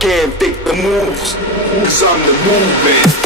can't fake the moves, cause I'm the movement.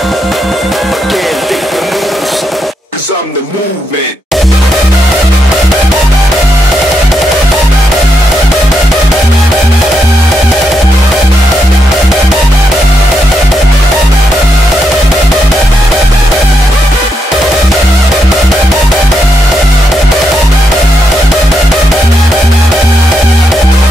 Can't think